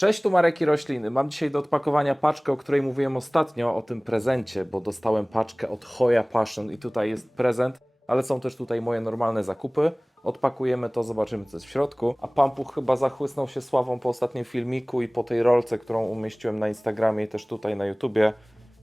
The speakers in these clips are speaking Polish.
Cześć, tu Marek i Rośliny. Mam dzisiaj do odpakowania paczkę, o której mówiłem ostatnio, o tym prezencie, bo dostałem paczkę od Hoya Passion i tutaj jest prezent, ale są też tutaj moje normalne zakupy. Odpakujemy to, zobaczymy co jest w środku. A Pampuch chyba zachłysnął się sławą po ostatnim filmiku i po tej rolce, którą umieściłem na Instagramie i też tutaj na YouTubie.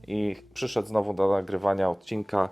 I przyszedł znowu do nagrywania odcinka.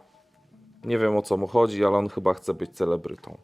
Nie wiem o co mu chodzi, ale on chyba chce być celebrytą.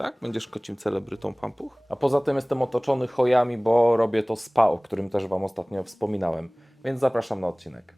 Tak? Będziesz kocim celebrytą Pampuch? A poza tym jestem otoczony hojami, bo robię to spa, o którym też Wam ostatnio wspominałem. Więc zapraszam na odcinek.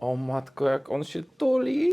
O matko, jak on się tuli!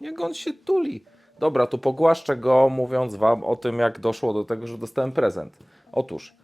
Jak on się tuli! Dobra, to pogłaszczę go, mówiąc Wam o tym, jak doszło do tego, że dostałem prezent. Otóż,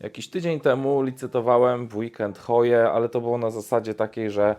jakiś tydzień temu licytowałem w weekend hoje, ale to było na zasadzie takiej, że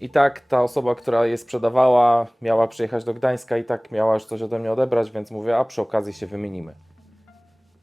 i tak ta osoba, która je sprzedawała, miała przyjechać do Gdańska i tak miała już coś ode mnie odebrać, więc mówię, a przy okazji się wymienimy.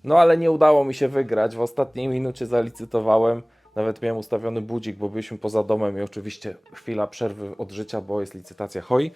No ale nie udało mi się wygrać. W ostatniej minucie zalicytowałem. Nawet miałem ustawiony budzik, bo byliśmy poza domem i oczywiście chwila przerwy od życia, bo jest licytacja hoi.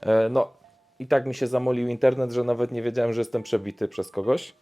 E, no i tak mi się zamolił internet, że nawet nie wiedziałem, że jestem przebity przez kogoś.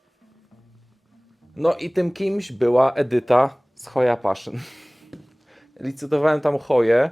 No i tym kimś była Edyta z Hoja Passion. Licytowałem tam Hoję, e,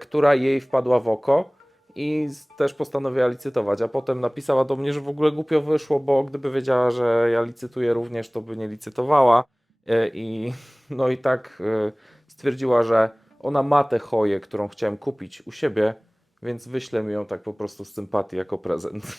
która jej wpadła w oko i też postanowiła licytować, a potem napisała do mnie, że w ogóle głupio wyszło, bo gdyby wiedziała, że ja licytuję również, to by nie licytowała E, i no i tak e, stwierdziła, że ona ma tę choję, którą chciałem kupić u siebie, więc wyślę mi ją tak po prostu z sympatii jako prezent.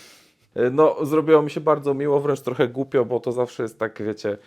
E, No, zrobiło mi się bardzo miło, wręcz trochę głupio, bo to zawsze jest tak, wiecie,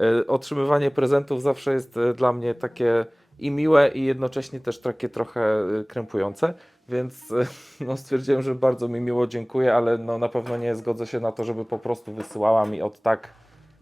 e, otrzymywanie prezentów zawsze jest e, dla mnie takie i miłe, i jednocześnie też takie trochę e, krępujące, więc e, no, stwierdziłem, że bardzo mi miło dziękuję, ale no, na pewno nie zgodzę się na to, żeby po prostu wysyłała mi od tak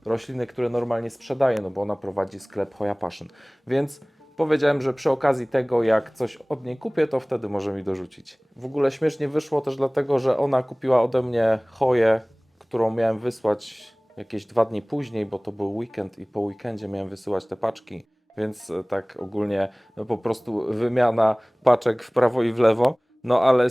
rośliny, które normalnie sprzedaje, no bo ona prowadzi sklep Hoya Passion. Więc powiedziałem, że przy okazji tego, jak coś od niej kupię, to wtedy może mi dorzucić. W ogóle śmiesznie wyszło też dlatego, że ona kupiła ode mnie Hoję, którą miałem wysłać jakieś dwa dni później, bo to był weekend i po weekendzie miałem wysyłać te paczki, więc e, tak ogólnie no, po prostu wymiana paczek w prawo i w lewo. No ale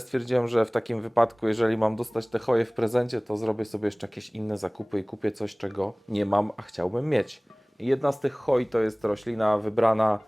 stwierdziłem, że w takim wypadku, jeżeli mam dostać te hoje w prezencie, to zrobię sobie jeszcze jakieś inne zakupy i kupię coś, czego nie mam, a chciałbym mieć. Jedna z tych hoj to jest roślina wybrana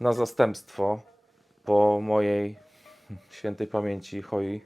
na zastępstwo po mojej świętej pamięci hoi,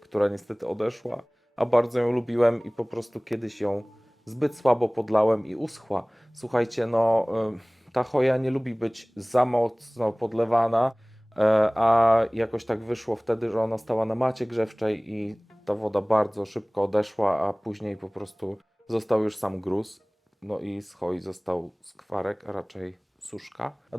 która niestety odeszła, a bardzo ją lubiłem i po prostu kiedyś ją zbyt słabo podlałem i uschła. Słuchajcie, no y, ta hoja nie lubi być za mocno podlewana, e, a jakoś tak wyszło wtedy, że ona stała na macie grzewczej i ta woda bardzo szybko odeszła, a później po prostu został już sam gruz. No i z hoi został skwarek, a raczej suszka. A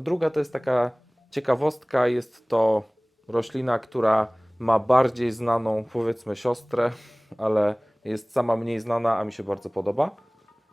druga to jest taka ciekawostka, jest to roślina, która ma bardziej znaną, powiedzmy, siostrę, ale jest sama mniej znana, a mi się bardzo podoba.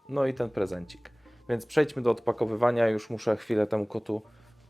No i ten prezencik. Więc przejdźmy do odpakowywania. Już muszę chwilę temu kotu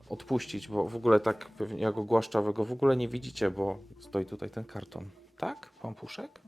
odpuścić, bo w ogóle tak pewnie jak ogłaszcza, w ogóle nie widzicie, bo stoi tutaj ten karton. Tak? Pampuszek?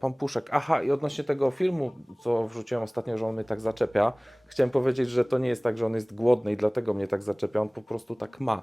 Pampuszek. Aha, i odnośnie tego filmu, co wrzuciłem ostatnio, że on mnie tak zaczepia, chciałem powiedzieć, że to nie jest tak, że on jest głodny i dlatego mnie tak zaczepia, on po prostu tak ma.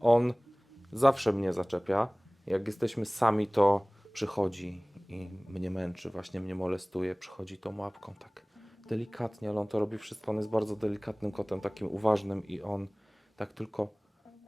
On zawsze mnie zaczepia. Jak jesteśmy sami, to przychodzi i mnie męczy, właśnie mnie molestuje, przychodzi tą łapką tak delikatnie, ale on to robi wszystko. On jest bardzo delikatnym kotem, takim uważnym i on tak tylko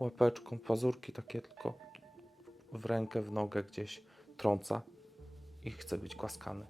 łapeczką, pazurki takie tylko w rękę, w nogę gdzieś trąca i chce być głaskany.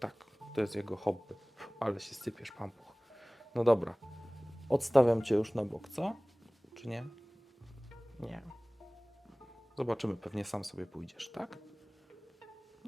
Tak, to jest jego hobby. Ale się sypiesz, pampuch. No dobra. Odstawiam cię już na bok, co? Czy nie? Nie. Zobaczymy, pewnie sam sobie pójdziesz, tak?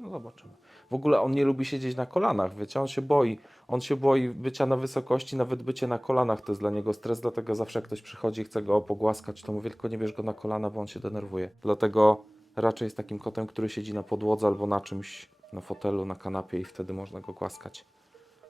No zobaczymy. W ogóle on nie lubi siedzieć na kolanach, wiecie, on się boi. On się boi bycia na wysokości, nawet bycie na kolanach to jest dla niego stres, dlatego zawsze jak ktoś przychodzi i chce go pogłaskać, to mówię tylko nie bierz go na kolana, bo on się denerwuje. Dlatego raczej jest takim kotem, który siedzi na podłodze albo na czymś, na fotelu, na kanapie i wtedy można go głaskać.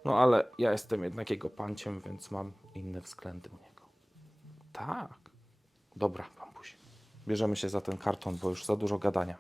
No ale ja jestem jednak jego panciem, więc mam inne względy u niego. Tak. Dobra, pampuś. Bierzemy się za ten karton, bo już za dużo gadania.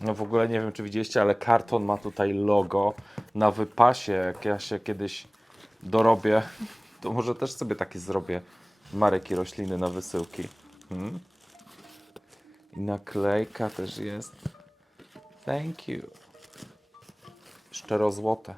No w ogóle nie wiem, czy widzieliście, ale karton ma tutaj logo na wypasie. Jak ja się kiedyś dorobię, to może też sobie takie zrobię marek i rośliny na wysyłki. Hmm? I naklejka też jest. Thank you. Szczerozłote.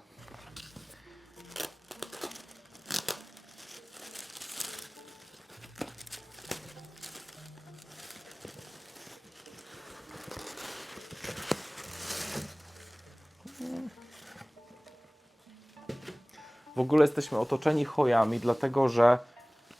W ogóle jesteśmy otoczeni chojami, dlatego że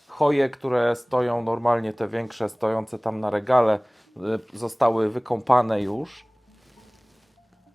choje, które stoją normalnie, te większe, stojące tam na regale, y, zostały wykąpane już.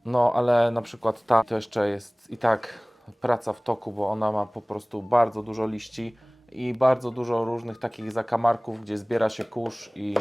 No, ale na przykład ta to jeszcze jest i tak praca w toku, bo ona ma po prostu bardzo dużo liści i bardzo dużo różnych takich zakamarków, gdzie zbiera się kurz i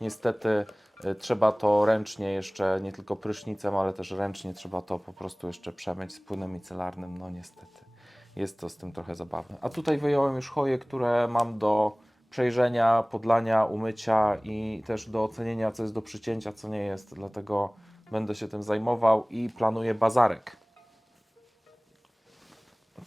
niestety y, trzeba to ręcznie jeszcze, nie tylko prysznicem, ale też ręcznie trzeba to po prostu jeszcze przemyć z płynem micelarnym, no niestety. Jest to z tym trochę zabawne. A tutaj wyjąłem już choje, które mam do przejrzenia, podlania, umycia i też do ocenienia, co jest do przycięcia, co nie jest. Dlatego będę się tym zajmował i planuję bazarek.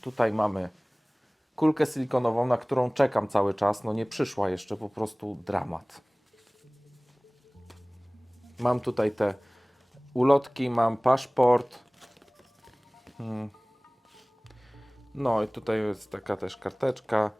Tutaj mamy kulkę silikonową, na którą czekam cały czas. No nie przyszła jeszcze, po prostu dramat. Mam tutaj te ulotki, mam paszport. Hmm. No i tutaj jest taka też karteczka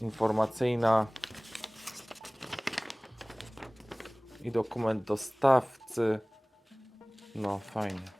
informacyjna i dokument dostawcy. No fajnie.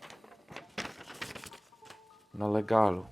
Na legalu.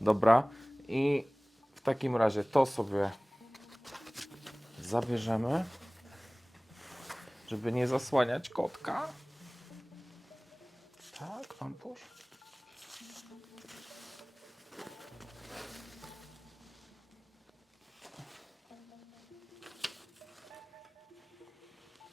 Dobra. I w takim razie to sobie zabierzemy, żeby nie zasłaniać kotka. Tak, pan poszedł.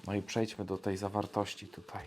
No i przejdźmy do tej zawartości tutaj.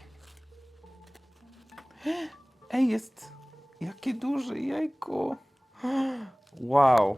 Ej, jest. Jaki duży, jejku. Wow.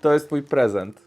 To jest mój prezent.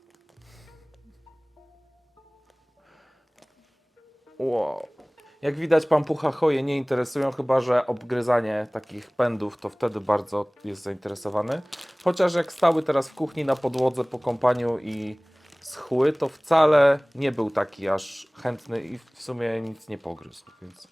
Wow. Jak widać, pampucha choje nie interesują, chyba że obgryzanie takich pędów, to wtedy bardzo jest zainteresowany. Chociaż jak stały teraz w kuchni na podłodze po kąpaniu i schły, to wcale nie był taki aż chętny i w sumie nic nie pogryzł, więc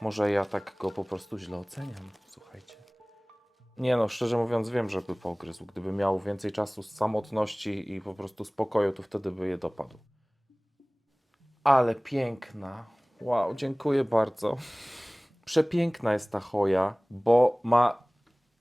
może ja tak go po prostu źle oceniam, słuchajcie. Nie no, szczerze mówiąc wiem, że by pogryzł. Gdyby miał więcej czasu z samotności i po prostu spokoju, to wtedy by je dopadł. Ale piękna. Wow, dziękuję bardzo. Przepiękna jest ta choja, bo ma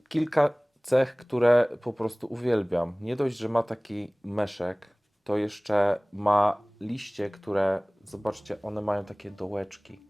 kilka cech, które po prostu uwielbiam. Nie dość, że ma taki meszek, to jeszcze ma liście, które, zobaczcie, one mają takie dołeczki.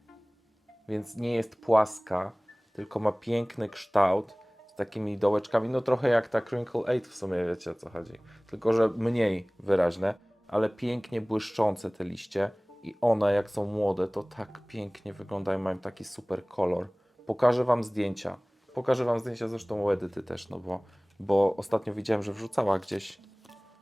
Więc nie jest płaska, tylko ma piękny kształt z takimi dołeczkami. No trochę jak ta Crinkle 8 w sumie, wiecie o co chodzi. Tylko, że mniej wyraźne, ale pięknie błyszczące te liście. I one, jak są młode, to tak pięknie wyglądają, mają taki super kolor. Pokażę Wam zdjęcia. Pokażę Wam zdjęcia zresztą u Edyty też, no bo, bo ostatnio widziałem, że wrzucała gdzieś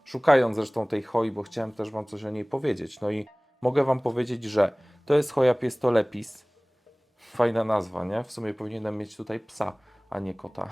szukając zresztą tej choi, bo chciałem też Wam coś o niej powiedzieć. No i mogę Wam powiedzieć, że to jest choja piestolepis. Fajna nazwa, nie? W sumie powinienem mieć tutaj psa, a nie kota.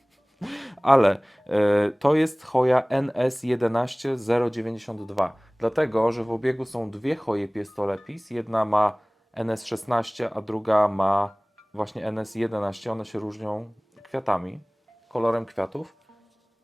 Ale e, to jest choja NS11092. Dlatego, że w obiegu są dwie choje piestolepis. Jedna ma NS16, a druga ma właśnie NS11. One się różnią kwiatami, kolorem kwiatów.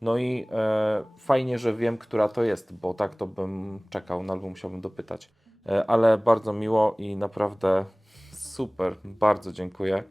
No i e, fajnie, że wiem, która to jest, bo tak to bym czekał, no albo musiałbym dopytać. E, ale bardzo miło i naprawdę super, bardzo dziękuję.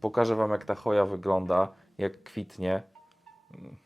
Pokażę Wam, jak ta choja wygląda, jak kwitnie.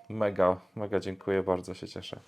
Mega, mega dziękuję, bardzo się cieszę.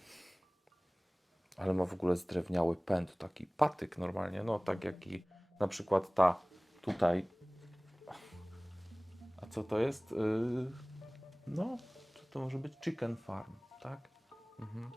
Ale ma w ogóle zdrewniały pęd, taki patyk normalnie, no tak jak i na przykład ta tutaj. A co to jest? Yy, no, to może być? Chicken Farm, tak? Mhm.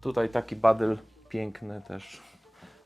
Tutaj taki badyl piękny też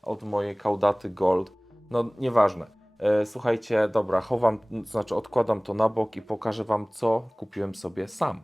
od mojej kaudaty Gold. No, nieważne. E, słuchajcie, dobra, chowam, znaczy odkładam to na bok i pokażę Wam, co kupiłem sobie sam.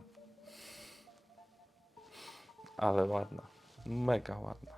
Ale ładna. Mega ładna.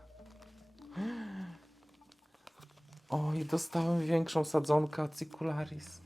O, i dostałem większą sadzonkę acicularis.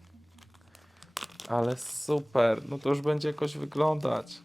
Ale super, no to już będzie jakoś wyglądać.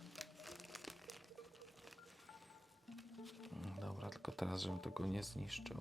Teraz, żebym tego nie zniszczył.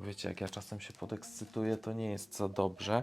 wiecie, jak ja czasem się podekscytuję, to nie jest za dobrze.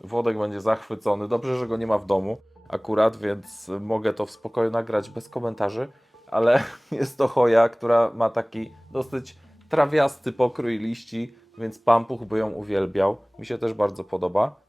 Wodek będzie zachwycony. Dobrze, że go nie ma w domu akurat, więc mogę to w spokoju nagrać bez komentarzy, ale jest to choja, która ma taki dosyć trawiasty pokrój liści, więc Pampuch by ją uwielbiał. Mi się też bardzo podoba.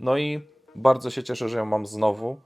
No i bardzo się cieszę, że ją mam znowu,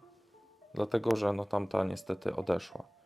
dlatego że no tamta niestety odeszła.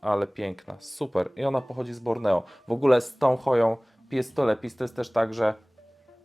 Ale piękna, super. I ona pochodzi z Borneo. W ogóle z tą choją Piestolepis to jest też tak, że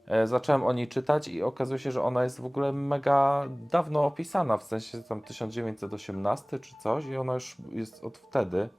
e, zacząłem o niej czytać i okazuje się, że ona jest w ogóle mega dawno opisana, w sensie tam 1918 czy coś i ona już jest od wtedy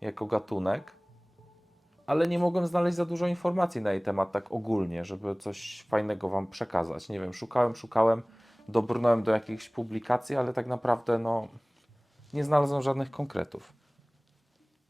jako gatunek. Ale nie mogłem znaleźć za dużo informacji na jej temat tak ogólnie, żeby coś fajnego wam przekazać. Nie wiem, szukałem, szukałem, dobrnąłem do jakichś publikacji, ale tak naprawdę no nie znalazłem żadnych konkretów.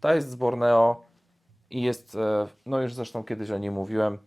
Ta jest z Borneo i jest, e, no już zresztą kiedyś o niej mówiłem,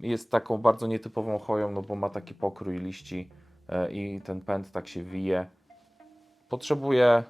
jest taką bardzo nietypową choją, no bo ma taki pokrój liści e, i ten pęd tak się wije. Potrzebuje e,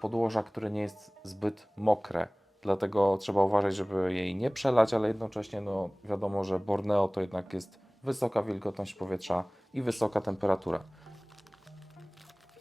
podłoża, które nie jest zbyt mokre, dlatego trzeba uważać, żeby jej nie przelać, ale jednocześnie no wiadomo, że Borneo to jednak jest wysoka wilgotność powietrza i wysoka temperatura.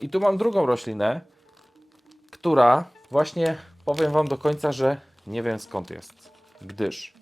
I tu mam drugą roślinę, która właśnie powiem Wam do końca, że nie wiem skąd jest, gdyż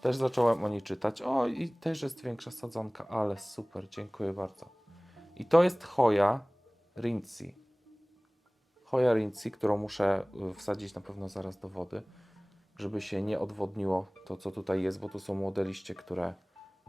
też zacząłem o niej czytać. O, i też jest większa sadzonka, ale super, dziękuję bardzo. I to jest Hoja Rinci. Hoja Rinci, którą muszę y, wsadzić na pewno zaraz do wody, żeby się nie odwodniło to, co tutaj jest, bo tu są młode liście, które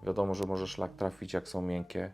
wiadomo, że może szlak trafić, jak są miękkie,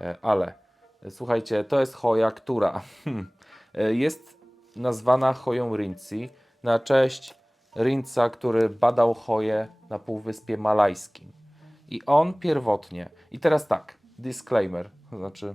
E, ale e, słuchajcie, to jest choja, która e, jest nazwana choją Rinci na cześć Rinca, który badał choję na Półwyspie Malajskim. I on pierwotnie, i teraz tak, disclaimer, to znaczy,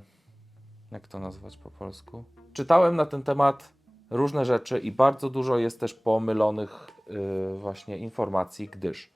jak to nazwać po polsku? Czytałem na ten temat różne rzeczy i bardzo dużo jest też pomylonych yy, właśnie informacji, gdyż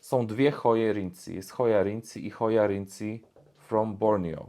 są dwie choje Rinci. Jest choja Rinci i choja Rinci from Borneo.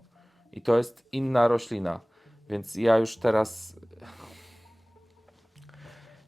I to jest inna roślina. Więc ja już teraz.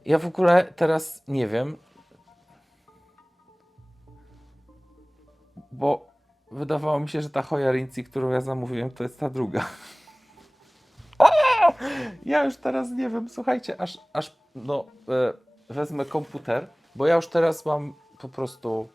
Ja w ogóle teraz nie wiem. Bo wydawało mi się, że ta Hoja Rinci, którą ja zamówiłem, to jest ta druga. Ja już teraz nie wiem, słuchajcie, aż, aż no, e, wezmę komputer, bo ja już teraz mam po prostu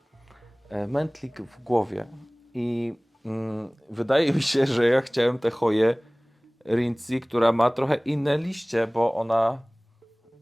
e, mętlik w głowie i mm, wydaje mi się, że ja chciałem tę choję Rinci, która ma trochę inne liście, bo ona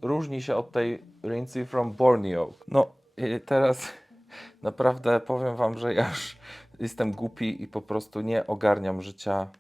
różni się od tej Rinci from Borneo. No i teraz naprawdę powiem wam, że ja już jestem głupi i po prostu nie ogarniam życia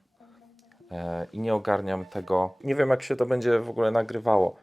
e, i nie ogarniam tego. Nie wiem, jak się to będzie w ogóle nagrywało,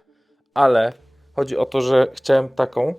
ale chodzi o to, że chciałem taką.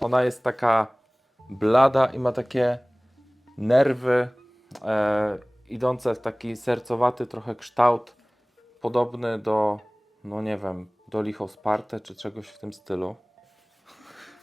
Ona jest taka blada i ma takie nerwy e, idące w taki sercowaty trochę kształt, podobny do, no nie wiem, do lichosparte czy czegoś w tym stylu.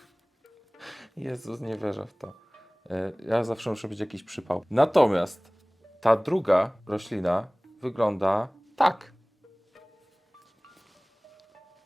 Jezus, nie wierzę w to. E, Ja zawsze muszę być jakiś przypał. Natomiast ta druga roślina wygląda tak.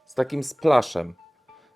Z takim splaszem.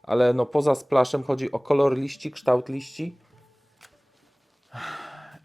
Ale no poza splaszem chodzi o kolor liści, kształt liści.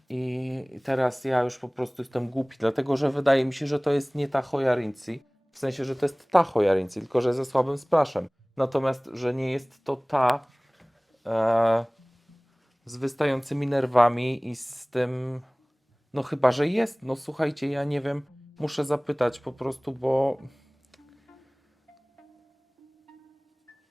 I teraz ja już po prostu jestem głupi, dlatego że wydaje mi się, że to jest nie ta Rinci. W sensie, że to jest ta Rinci, tylko że ze słabym splaszem. Natomiast, że nie jest to ta e, z wystającymi nerwami i z tym. No chyba, że jest. No słuchajcie, ja nie wiem. Muszę zapytać po prostu, bo.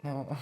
No.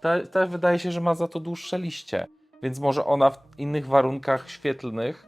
Ta, ta wydaje się, że ma za to dłuższe liście. Więc może ona w innych warunkach świetlnych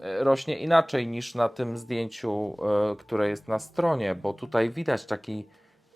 e, rośnie inaczej niż na tym zdjęciu, e, które jest na stronie, bo tutaj widać taki,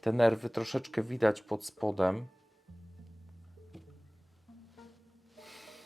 te nerwy troszeczkę widać pod spodem.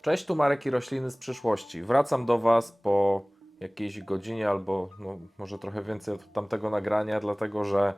Cześć, tu Marek i rośliny z przyszłości. Wracam do Was po jakiejś godzinie albo no, może trochę więcej od tamtego nagrania, dlatego że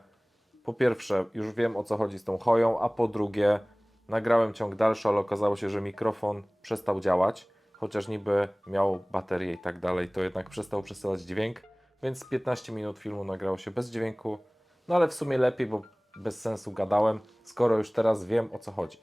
po pierwsze już wiem o co chodzi z tą choją, a po drugie nagrałem ciąg dalszy, ale okazało się, że mikrofon przestał działać, chociaż niby miał baterię i tak dalej, to jednak przestał przesyłać dźwięk, więc 15 minut filmu nagrało się bez dźwięku, no ale w sumie lepiej, bo bez sensu gadałem, skoro już teraz wiem o co chodzi.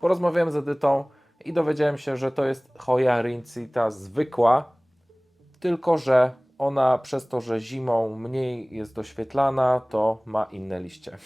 Porozmawiałem z Edytą i dowiedziałem się, że to jest Hoya rincita zwykła, tylko że ona przez to, że zimą mniej jest doświetlana, to ma inne liście.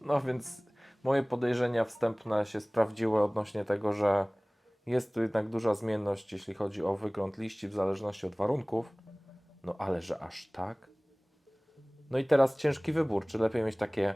No więc moje podejrzenia wstępne się sprawdziły odnośnie tego, że jest tu jednak duża zmienność, jeśli chodzi o wygląd liści w zależności od warunków. No ale że aż tak? No i teraz ciężki wybór, czy lepiej mieć takie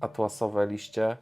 atłasowe liście,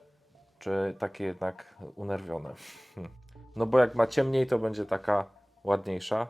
czy takie jednak unerwione. No bo jak ma ciemniej, to będzie taka ładniejsza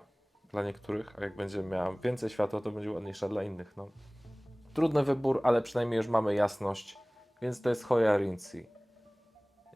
dla niektórych, a jak będzie miała więcej światła, to będzie ładniejsza dla innych. No. Trudny wybór, ale przynajmniej już mamy jasność, więc to jest Hoya Rinci.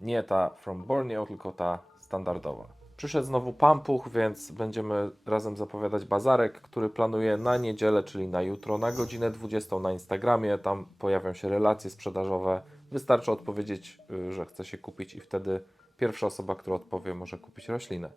Nie ta from Borneo, tylko ta standardowa. Przyszedł znowu Pampuch, więc będziemy razem zapowiadać bazarek, który planuję na niedzielę, czyli na jutro, na godzinę 20 na Instagramie. Tam pojawią się relacje sprzedażowe. Wystarczy odpowiedzieć, y, że chce się kupić i wtedy pierwsza osoba, która odpowie, może kupić roślinę.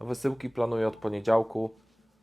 Wysyłki planuję od poniedziałku,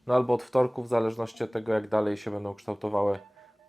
no albo od wtorku, w zależności od tego, jak dalej się będą kształtowały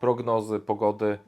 prognozy, pogody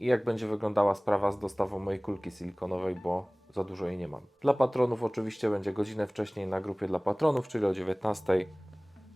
i jak będzie wyglądała sprawa z dostawą mojej kulki silikonowej, bo za dużo jej nie mam. Dla patronów oczywiście będzie godzinę wcześniej na grupie dla patronów, czyli o 19.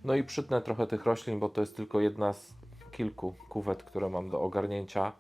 No i przytnę trochę tych roślin, bo to jest tylko jedna z kilku kuwet, które mam do ogarnięcia.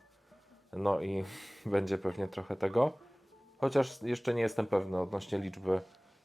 No i będzie pewnie trochę tego. Chociaż jeszcze nie jestem pewny odnośnie liczby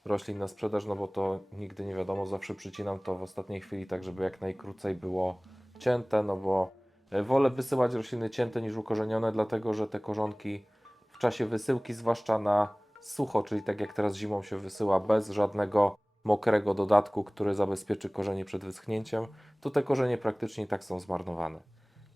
roślin na sprzedaż, no bo to nigdy nie wiadomo, zawsze przycinam to w ostatniej chwili, tak żeby jak najkrócej było cięte, no bo wolę wysyłać rośliny cięte niż ukorzenione, dlatego że te korzonki w czasie wysyłki, zwłaszcza na sucho, czyli tak jak teraz zimą się wysyła bez żadnego mokrego dodatku, który zabezpieczy korzenie przed wyschnięciem, to te korzenie praktycznie tak są zmarnowane.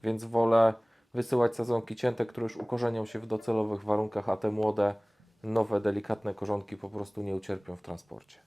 Więc wolę wysyłać sadzonki cięte, które już ukorzenią się w docelowych warunkach, a te młode, nowe, delikatne korzonki po prostu nie ucierpią w transporcie.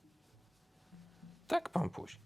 Tak, pan pójść.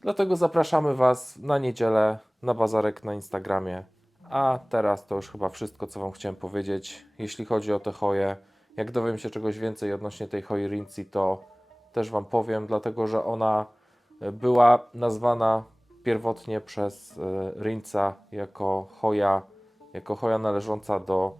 Dlatego zapraszamy Was na niedzielę na bazarek na Instagramie. A teraz to już chyba wszystko, co Wam chciałem powiedzieć. Jeśli chodzi o te hoje, jak dowiem się czegoś więcej odnośnie tej hoi Rinci, to też Wam powiem, dlatego że ona e, była nazwana pierwotnie przez e, Rinca jako hoja, jako hoja należąca do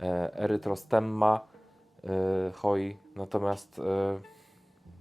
e, Erytrostemma hoi, natomiast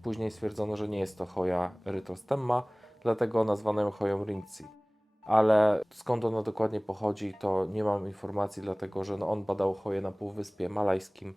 później stwierdzono, że nie jest to hoja Erytrostemma, dlatego nazwano ją hoją Rinci. Ale skąd ona dokładnie pochodzi, to nie mam informacji, dlatego że no on badał hoję na Półwyspie Malajskim.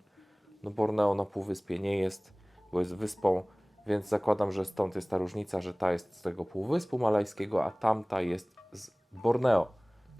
No Borneo na Półwyspie nie jest, bo jest wyspą, więc zakładam, że stąd jest ta różnica, że ta jest z tego Półwyspu Malajskiego, a tamta jest z Borneo.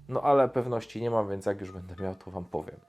No ale pewności nie mam, więc jak już będę miał, to Wam powiem.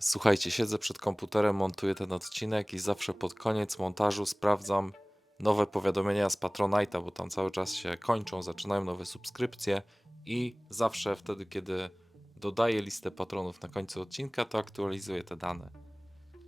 Słuchajcie, siedzę przed komputerem, montuję ten odcinek i zawsze pod koniec montażu sprawdzam nowe powiadomienia z Patronite'a, bo tam cały czas się kończą, zaczynają nowe subskrypcje i zawsze wtedy, kiedy dodaję listę patronów na końcu odcinka, to aktualizuję te dane.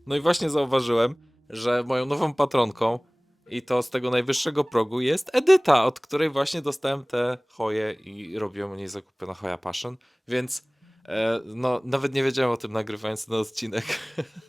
No i właśnie zauważyłem, że moją nową patronką i to z tego najwyższego progu jest Edyta, od której właśnie dostałem te hoje i robiłem u niej zakupy na Hoja Passion, więc e, no nawet nie wiedziałem o tym nagrywając ten odcinek.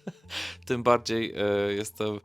Tym bardziej e, jestem e,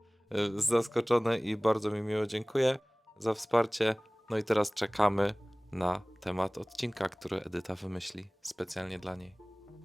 zaskoczony i bardzo mi miło dziękuję za wsparcie. No i teraz czekamy na temat odcinka, który Edyta wymyśli specjalnie dla niej.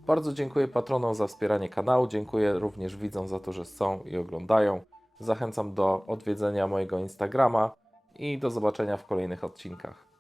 Bardzo dziękuję patronom za wspieranie kanału. Dziękuję również widzom za to, że są i oglądają. Zachęcam do odwiedzenia mojego Instagrama i do zobaczenia w kolejnych odcinkach.